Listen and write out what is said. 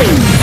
Woo!